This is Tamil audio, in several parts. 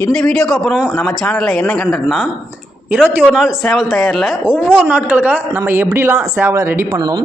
இந்த வீடியோக்கு அப்புறம் நம்ம சேனலில் என்ன கண்டென்ட்னா இருபத்தி ஒரு நாள் சேவல் தயாரில் ஒவ்வொரு நாட்களுக்காக நம்ம எப்படிலாம் சேவலை ரெடி பண்ணணும்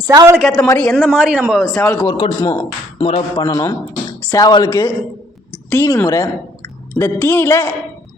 சேவலுக்கு ஏற்ற மாதிரி எந்த மாதிரி நம்ம சேவலுக்கு ஒர்க் அவுட் மு முறை பண்ணணும் சேவலுக்கு தீனி முறை இந்த தீனியில்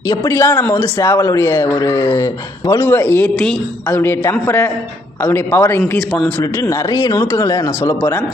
எப்படிலாம் நம்ம வந்து சேவலுடைய ஒரு வலுவை ஏற்றி அதனுடைய டெம்பரை அதனுடைய பவரை இன்க்ரீஸ் பண்ணணும்னு சொல்லிட்டு நிறைய நுணுக்கங்களை நான் சொல்ல போகிறேன்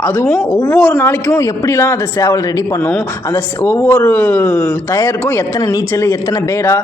அதுவும் ஒவ்வொரு நாளைக்கும் எப்படிலாம் அந்த சேவல் ரெடி பண்ணும் அந்த ஒவ்வொரு தயாருக்கும் எத்தனை நீச்சல் எத்தனை பேடா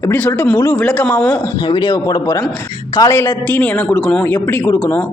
இப்படி சொல்லிட்டு முழு விளக்கமாகவும் வீடியோவை போட போகிறேன் காலையில் தீனி என்ன கொடுக்கணும் எப்படி கொடுக்கணும்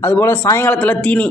அதுபோல் சாயங்காலத்தில் தீனி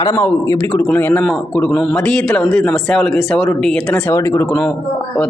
அடமாவு எப்படி கொடுக்கணும் என்னம்மா கொடுக்கணும் மதியத்தில் வந்து நம்ம சேவலுக்கு செவரொட்டி எத்தனை செவரொட்டி கொடுக்கணும்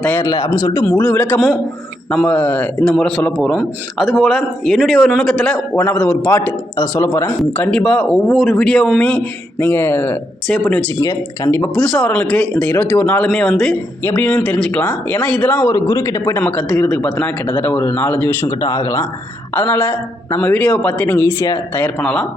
தயாரில் அப்படின்னு சொல்லிட்டு முழு விளக்கமும் நம்ம இந்த முறை சொல்ல போகிறோம் அதுபோல் என்னுடைய ஒரு நுணுக்கத்தில் ஒன் ஆஃப் த ஒரு பாட்டு அதை சொல்ல போகிறேன் கண்டிப்பாக ஒவ்வொரு வீடியோவுமே நீங்கள் சேவ் பண்ணி வச்சுக்கோங்க. கண்டிப்பாக புதுசாக வரவங்களுக்கு இந்த இருபத்தி ஒரு நாளுமே வந்து எப்படின்னு தெரிஞ்சுக்கலாம். ஏன்னா இதெல்லாம் ஒரு குரு கிட்ட போய் நம்ம கற்றுக்கிறதுக்கு பார்த்தோன்னா கிட்டத்தட்ட ஒரு நாலஞ்சு வருஷம் கிட்ட ஆகலாம். அதனால் நம்ம வீடியோவை பார்த்து நீங்கள் ஈஸியாக தயார் பண்ணலாம்.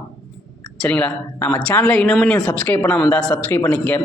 சரிங்களா? நம்ம சேனலை இன்னுமே நீங்கள் சப்ஸ்கிரைப் பண்ணாமல் வந்தால் சப்ஸ்கிரைப் பண்ணிக்கங்க.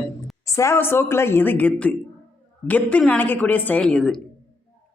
சேவ சோக்கில் எது கெத்து? கெத்துன்னு நினைக்கக்கூடிய செயல் எது?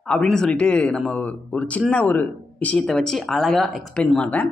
அப்படின்னு சொல்லிட்டு நம்ம ஒரு சின்ன ஒரு விஷயத்தை வச்சு அழகாக எக்ஸ்பிளைன் பண்ணுறேன்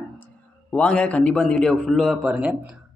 வாங்க கண்டிப்பாக இந்த வீடியோ ஃபுல்லாக பாருங்கள்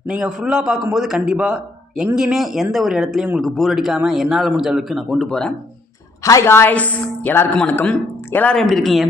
நீங்கள் ஃபுல்லாக பார்க்கும்போது கண்டிப்பாக எங்கேயுமே எந்த ஒரு இடத்துலையும் உங்களுக்கு போர் அடிக்காமல் என்னால் முடிஞ்ச அளவுக்கு நான் கொண்டு போகிறேன் ஹாய் காய்ஸ் எல்லாருக்கும் வணக்கம். எல்லோரும் எப்படி இருக்கீங்க?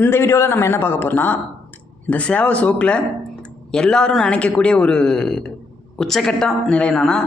இந்த வீடியோவில் நம்ம என்ன பார்க்க போகிறோம்னா இந்த சேவை சோக்கில் எல்லாரும் நினைக்கக்கூடிய ஒரு உச்சக்கட்டம் நிலை என்னன்னா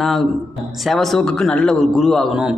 நான் சேவை சோக்குக்கு நல்ல ஒரு குரு ஆகணும்.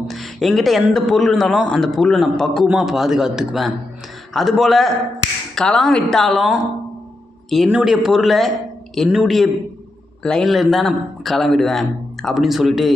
என்கிட்ட எந்த பொருள் இருந்தாலும் அந்த பொருளை நான் பக்குவமாக பாதுகாத்துக்குவேன். அதுபோல் களம் விட்டாலும் என்னுடைய பொருளை என்னுடைய லைனில் இருந்தால் நான் களம் விடுவேன் அப்படின்னு சொல்லிட்டு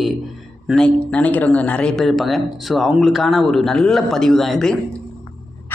நினை நினைக்கிறவங்க நிறைய பேர் இருப்பாங்க. ஸோ அவங்களுக்கான ஒரு நல்ல பதிவு தான் இது.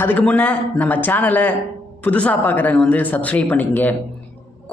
அதுக்கு முன்னே நம்ம சேனலை புதுசாக பார்க்குறவங்க வந்து சப்ஸ்கிரைப் பண்ணிக்கங்க.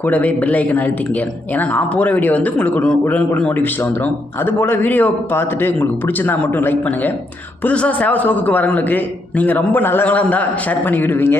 கூடவே பெல் ஐக்கன் அழுத்திங்க ஏன்னா நான் போகிற வீடியோ வந்து உங்களுக்கு உடனுக்குடன் நோட்டிஃபிகேஷன் வந்துடும் அதுபோல் வீடியோ பார்த்துட்டு உங்களுக்கு பிடிச்சிருந்தா மட்டும் லைக் பண்ணுங்கள் புதுசாக சேவை சோக்குக்கு வரவங்களுக்கு நீங்கள் ரொம்ப நல்லவங்களாக இருந்தால் ஷேர் பண்ணி விடுவீங்க.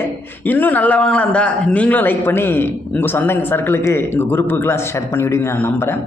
இன்னும் நல்லவங்களாக இருந்தால் நீங்களும் லைக் பண்ணி உங்கள் சொந்த சர்க்கிளுக்கு உங்கள் குரூப்புக்கெலாம் ஷேர் பண்ணி விடுவீங்க நான் நம்புகிறேன்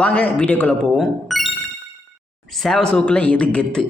வாங்க வீடியோக்குள்ளே போவோம். சேவை சோக்கில் எது கெத்து?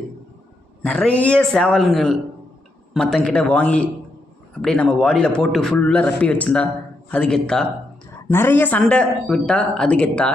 நிறைய சேவல்கள் மற்றங்கிட்ட வாங்கி அப்படியே நம்ம வாடியில் போட்டு ஃபுல்லாக ரப்பி வச்சுருந்தா அது கெத்தா? நிறைய சண்டை விட்டால் அது கெத்தா?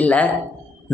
இல்லை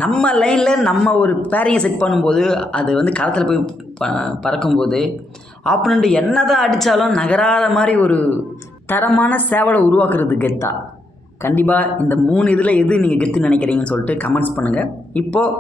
நம்ம லைனில் நம்ம ஒரு பேரிங்கை செட் பண்ணும்போது அது வந்து களத்தில் போய் ப பறக்கும்போது ஆப்பனண்ட் என்ன தான் அடித்தாலும் நகராத மாதிரி ஒரு தரமான சேவலை உருவாக்குறது கெத்தா. கண்டிப்பாக இந்த மூணு இதில் எது நீங்கள் கெத்துன்னு நினைக்கிறீங்கன்னு சொல்லிட்டு கமெண்ட்ஸ் பண்ணுங்கள் இப்போது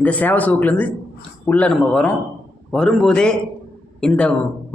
இந்த சேவை சோக்குலேருந்து உள்ளே நம்ம வரோம். வரும்போதே இந்த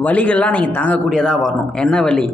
வழிகள்லாம் நீங்கள் தாங்கக்கூடியதாக வரணும். என்ன வழி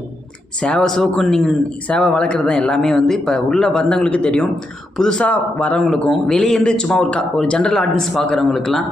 சேவை சோக்குன்னு நீங்கள் சேவை வளர்க்குறது தான் எல்லாமே வந்து இப்போ உள்ளே வந்தவங்களுக்கு தெரியும். புதுசாக வரவங்களுக்கும் வெளியேருந்து சும்மா ஒரு க ஒரு ஜென்ரல் ஆடியன்ஸ் பார்க்குறவங்களுக்குலாம்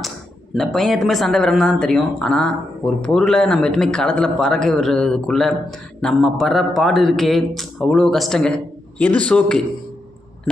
இந்த பையன் எதுவுமே சண்டை வரணும் தான் தெரியும். ஆனால் ஒரு பொருளை நம்ம எதுவுமே களத்தில் பறக்க விடுறதுக்குள்ளே நம்ம படுற பாடு இருக்கே அவ்வளோ கஷ்டங்க. எது சோக்கு?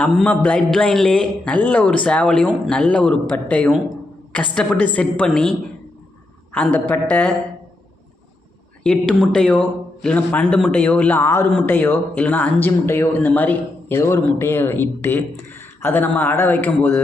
நம்ம பிளட் லைன்லேயே நல்ல ஒரு சேவலையும் நல்ல ஒரு பெட்டையும் கஷ்டப்பட்டு செட் பண்ணி அந்த பெட்டை எட்டு முட்டையோ இல்லைன்னா பன்னெண்டு முட்டையோ இல்லை ஆறு முட்டையோ இல்லைன்னா அஞ்சு முட்டையோ இந்த மாதிரி ஏதோ ஒரு முட்டையை இட்டு அதை நம்ம அடை வைக்கும்போது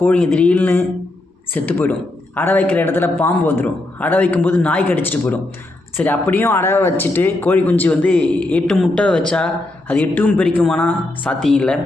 கோழிங்க திடீர்னு செத்து போயிடும். அடை வைக்கிற இடத்துல பாம்பு வந்துடும் அடை வைக்கும்போது நாய் கடிச்சிட்டு போயிடும். சரி அப்படியும் அடை வச்சுட்டு கோழி குஞ்சு வந்து எட்டு முட்டை வச்சா அது எட்டும் பெருக்குமானா சாத்தியம் இல்லை.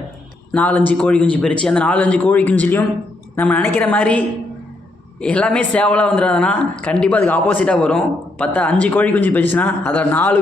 நாலஞ்சு கோழி குஞ்சு பெருச்சு அந்த நாலஞ்சு கோழி குஞ்சுலேயும் நம்ம நினைக்கிற மாதிரி எல்லாமே சேவலாக வந்துடாதுன்னா கண்டிப்பாக அதுக்கு ஆப்போசிட்டாக வரும். பார்த்தா அஞ்சு கோழி குஞ்சு பெருச்சுன்னா அதில் நாலு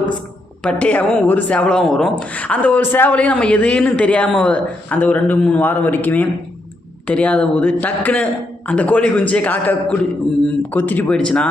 பட்டையாகவும் ஒரு சேவலாகவும் வரும். அந்த ஒரு சேவலையும் நம்ம எதுன்னு தெரியாமல் அந்த ஒரு ரெண்டு மூணு வாரம் வரைக்குமே தெரியாத போது டக்குன்னு அந்த கோழி குஞ்சே காக்கா குடி கொத்திட்டு போயிடுச்சுன்னா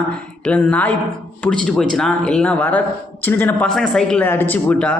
இல்லை நாய் பிடிச்சிட்டு போயிடுச்சுன்னா இல்லைன்னா வர சின்ன சின்ன பசங்க சைக்கிளில் அடித்து போயிட்டா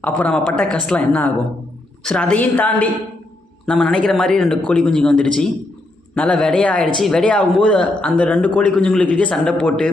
அப்போ நம்ம பட்ட கஷ்டம் என்ன ஆகும்? சரி அதையும் தாண்டி நம்ம நினைக்கிற மாதிரி ரெண்டு கோழி குஞ்சுங்க வந்துடுச்சு. நல்லா விடையாயிடுச்சு. விடையாகும்போது அந்த ரெண்டு கோழி குஞ்சுங்களுக்கு சண்டை போட்டு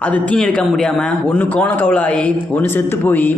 அது தீனி எடுக்க முடியாமல் ஒன்று கோணக்கவுளாகி ஒன்று செத்து போய்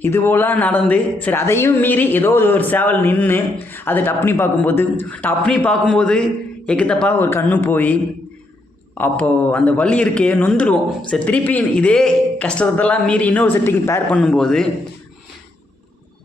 இது போலாம் நடந்து சரி அதையும் மீறி ஏதோ ஒரு சேவல் நின்று அது டப்னி பார்க்கும்போது டப்னி பார்க்கும்போது எக்கத்தப்பா ஒரு கண்ணு போய் அப்போது அந்த வலி இருக்கே நொந்துடுவோம் சரி திருப்பி இதே கஷ்டத்தெல்லாம் மீறி இன்னொரு செட்டிங் பேர் பண்ணும்போது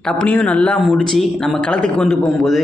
டப்னியும் நல்லா முடித்து நம்ம களத்துக்கு கொண்டு போகும்போது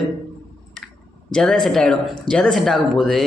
ஜதை செட் ஆகிடும் ஜதை செட் ஆகும்போது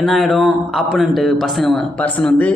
என்ன ஆகிடும் ஆப்போனண்ட்டு பசங்க பர்சன் வந்து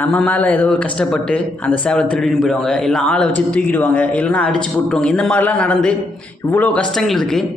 நம்ம மேலே ஏதோ ஒரு கஷ்டப்பட்டு அந்த சேவலை திருடின்னு போயிடுவாங்க. இல்லை ஆளை வச்சு தூக்கிடுவாங்க. இல்லைன்னா அடித்து போட்டுருவாங்க. இந்த மாதிரிலாம் நடந்து இவ்வளோ கஷ்டங்கள் இருக்குது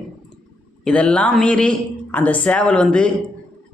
இதெல்லாம் மீறி அந்த சேவல் வந்து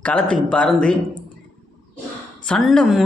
களத்துக்கு பறந்து சண்டை மு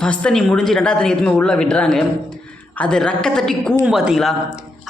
ஃபஸ்ட் தண்ணி முடிஞ்சு ரெண்டாவது தண்ணி எதுவுமே உள்ளே விடுறாங்க. அது ரெக்க தட்டி கூவும் பார்த்தீங்களா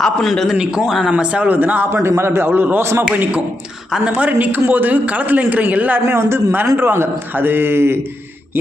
ஆப்பனண்ட் வந்து நிற்கும் ஆனால் நம்ம சேவல் வந்துன்னா ஆப்பனண்ட்டுக்கு மேலே அப்படியே அவ்வளோ ரோசமாக போய் நிற்கும் அந்த மாதிரி நிற்கும்போது களத்தில் நிற்கிறவங்க எல்லாருமே வந்து மிரண்டுருவாங்க. அது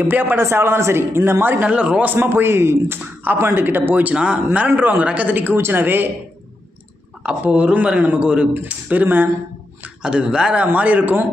எப்படியாப்பட்ட சேவலாக இருந்தாலும் சரி இந்த மாதிரி நல்ல ரோசமாக போய் ஆப்பனண்ட் கிட்டே போயிடுச்சுன்னா மிரண்டுருவாங்க. ரக்கத்தடி தட்டி அப்போது வரும் பாருங்க நமக்கு ஒரு பெருமை. அது வேற மாதிரி இருக்கும்.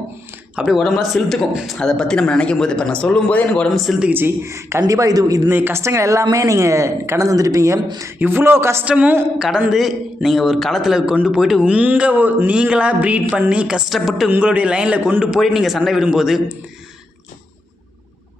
அப்படியே உடம்புலாம் செலுத்துக்கும். அதை பற்றி நம்ம நினைக்கும் போது இப்போ நான் சொல்லும்போதே எனக்கு உடம்பு செலுத்துக்குச்சு. கண்டிப்பாக இது இந்த கஷ்டங்கள் எல்லாமே நீங்கள் கடந்து வந்துருப்பீங்க. இவ்வளோ கஷ்டமும் கடந்து நீங்கள் ஒரு களத்தில் கொண்டு போயிட்டு உங்கள் நீங்களாக ப்ரீட் பண்ணி கஷ்டப்பட்டு உங்களுடைய லைனில் கொண்டு போய் நீங்கள் சண்டை விடும்போது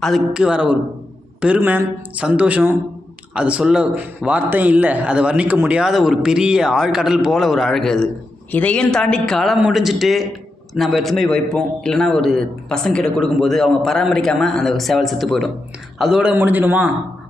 அதுக்கு வர ஒரு பெருமை சந்தோஷம் அது சொல்ல வார்த்தையும் இல்லை. அதை வர்ணிக்க முடியாத ஒரு பெரிய ஆழ்கடல் போல் ஒரு அழகு அது. இதையும் தாண்டி களம் முடிஞ்சிட்டு நம்ம எடுத்து போய் வைப்போம். இல்லைன்னா ஒரு பசங்கிட்ட கொடுக்கும்போது அவங்க பராமரிக்காமல் அந்த சேவல் செத்து போயிடும். அதோட முடிஞ்சிடுமா?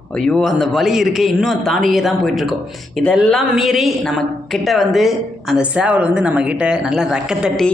ஐயோ அந்த வலி இருக்கே இன்னும் தாண்டியே தான் போயிட்டுருக்கோம். இதெல்லாம் மீறி நம்ம கிட்ட வந்து அந்த சேவல் வந்து நம்ம கிட்ட நல்லா ரக்கத்தட்டி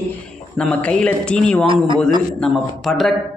நம்ம கையில் தீனி வாங்கும்போது நம்ம படுற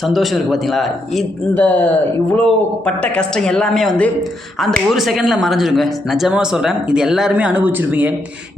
சந்தோஷம் இருக்குது பார்த்தீங்களா இந்த இவ்வளோ பட்ட கஷ்டம் எல்லாமே வந்து அந்த ஒரு செகண்டில் மறைஞ்சிருங்க. நிஜமாக சொல்கிறேன் இது எல்லாருமே அனுபவிச்சிருப்பீங்க.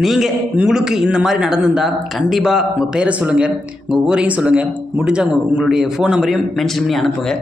நீங்கள் உங்களுக்கு இந்த மாதிரி நடந்திருந்தால் கண்டிப்பாக உங்கள் பேரை சொல்லுங்கள் உங்கள் ஊரையும் சொல்லுங்கள் முடிஞ்சால் உங்கள் உங்களுடைய ஃபோன் நம்பரையும் மென்ஷன் பண்ணி அனுப்புங்க.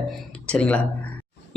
சரிங்களா?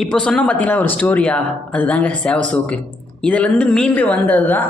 இப்போ சொன்னோம் பார்த்தீங்களா ஒரு ஸ்டோரியா அதுதாங்க சேவ சோக்கு. இதிலேருந்து மீண்டு வந்தது தான்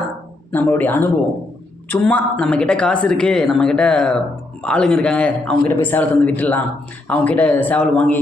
நம்மளுடைய அனுபவம். சும்மா நம்மக்கிட்ட காசு இருக்குது நம்மக்கிட்ட ஆளுங்க இருக்காங்க அவங்கக்கிட்ட போய் சேவலை தந்து விட்டுடலாம். அவங்கக்கிட்ட சேவல் வாங்கி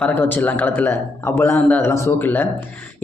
பறக்க வச்சிடலாம் களத்தில். அப்போல்லாம் வந்து அதெல்லாம் சோக்கு இல்லை.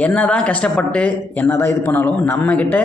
என்ன தான் கஷ்டப்பட்டு என்ன தான் இது பண்ணாலும் நம்மக்கிட்ட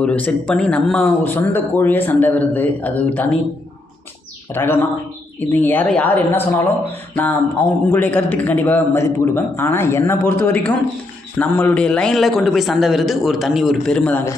ஒரு செட் பண்ணி நம்ம ஒரு சொந்த கோழியே சண்டை வருது. அது ஒரு தனி ரகமாக இது நீங்கள் யாரை யார் என்ன சொன்னாலும் நான் அவங்க உங்களுடைய கருத்துக்கு கண்டிப்பாக மதிப்பு கொடுப்பேன். ஆனால் என்னை பொறுத்த வரைக்கும் நம்மளுடைய லைனில் கொண்டு போய் சண்டை வருது ஒரு தண்ணி ஒரு பெருமை தாங்க.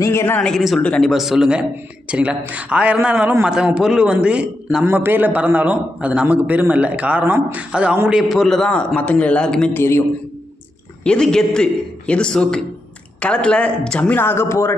நீங்கள் என்ன நினைக்கிறீங்கன்னு சொல்லிட்டு கண்டிப்பாக சொல்லுங்கள் சரிங்களா? ஆயிரம் தான் இருந்தாலும் மற்றவங்க பொருள் வந்து நம்ம பேரில் பறந்தாலும் அது நமக்கு பெருமை இல்லை. காரணம் அது அவங்களுடைய பொருள் தான் மற்றவங்க எல்லாருக்குமே தெரியும். எது கெத்து எது சோக்கு? களத்தில் ஜமீனாக போகிற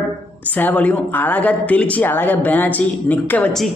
சேவலையும் அழகாக தெளித்து அழகாக பேனாச்சி நிற்க வச்சு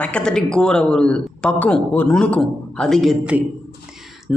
ரக்கத்தட்டி கூற ஒரு பக்குவம் ஒரு நுணுக்கும் அது கெத்து.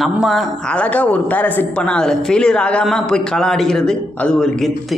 நம்ம அழகாக ஒரு பேரை செட் பண்ணால் அதில் ஃபெயிலியர் ஆகாமல் போய் களம் அடிக்கிறது அது ஒரு கெத்து.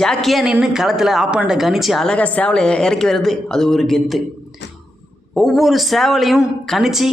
ஜாக்கியாக நின்று களத்தில் ஆப்பாண்ட கணிச்சு அழகாக சேவலை இறக்கி வர்றது அது ஒரு கெத்து. ஒவ்வொரு சேவலையும் கணிச்சு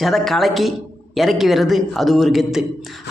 ஜதை கலக்கி இறக்கி வர்றது அது ஒரு கெத்து.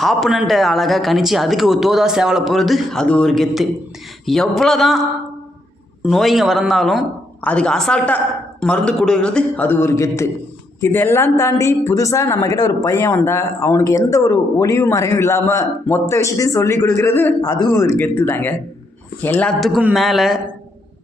ஆப்பனண்ட்டை அழகாக கணிச்சு அதுக்கு ஒரு தோதா சேவலை போகிறது அது ஒரு கெத்து. எவ்வளோ தான் நோய்ங்க வரந்தாலும் அதுக்கு அசால்ட்டாக மருந்து கொடுக்கறது அது ஒரு கெத்து. இதெல்லாம் தாண்டி புதுசாக நம்மக்கிட்ட ஒரு பையன் வந்தால் அவனுக்கு எந்த ஒரு ஒளிவு மறைவும் இல்லாமல் மொத்த விஷயத்தையும் சொல்லி கொடுக்கறது அதுவும் ஒரு கெத்து தாங்க எல்லாத்துக்கும் மேலே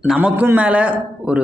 நமக்கும் மேலே ஒரு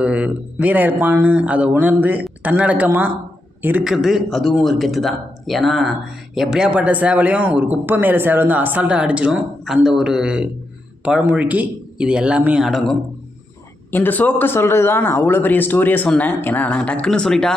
வீரம் இருப்பான்னு அதை உணர்ந்து தன்னடக்கமாக இருக்கிறது அதுவும் ஒரு கெத்து தான் ஏன்னா எப்படியாப்பட்ட சேவலையும் ஒரு குப்பை மேலே சேவலை வந்து அசால்ட்டாக அடிச்சிடும். அந்த ஒரு பழமொழிக்கு இது எல்லாமே அடங்கும். இந்த சோக்கை சொல்கிறது தான் நான் அவ்வளோ பெரிய ஸ்டோரியை சொன்னேன். ஏன்னா நாங்கள் டக்குன்னு சொல்லிட்டா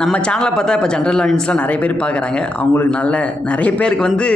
நம்ம சேனலை பார்த்தா இப்போ ஜென்ரல் ஆடியன்ஸ்லாம் நிறைய பேர் பார்க்குறாங்க. அவங்களுக்கு நல்ல நிறைய பேருக்கு வந்து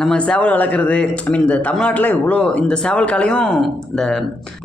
நம்ம சேவல் வளர்க்குறது ஐ மீன் இந்த தமிழ்நாட்டில் இவ்வளோ இந்த சேவல் கலையும் இந்த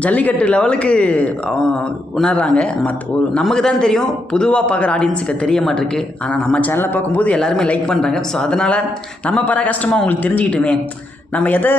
ஜல்லிக்கட்டு லெவலுக்கு உணர்றாங்க. மத் ஒரு நமக்கு தான் தெரியும் பொதுவாக பார்க்குற ஆடியன்ஸுக்கு தெரிய மாட்டிருக்கு. ஆனால் நம்ம சேனலை பார்க்கும்போது எல்லாருமே லைக் பண்ணுறாங்க ஸோ அதனால் நம்ம பர கஷ்டமாக அவங்களுக்கு தெரிஞ்சுக்கிட்டுமே நம்ம எதை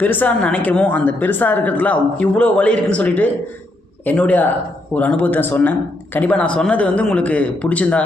பெருசாக நினைக்கிறோமோ அந்த பெருசாக இருக்கிறதுல இவ்வளோ வழி இருக்குன்னு சொல்லிட்டு என்னுடைய ஒரு அனுபவத்தை சொன்னேன். கண்டிப்பாக நான் சொன்னது வந்து உங்களுக்கு பிடிச்சிருந்தா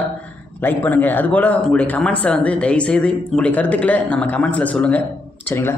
லைக் பண்ணுங்கள் அதுபோல் உங்களுடைய கமெண்ட்ஸை வந்து தயவுசெய்து உங்களுடைய கருத்துக்களை நம்ம கமெண்ட்ஸில் சொல்லுங்கள் சரிங்களா?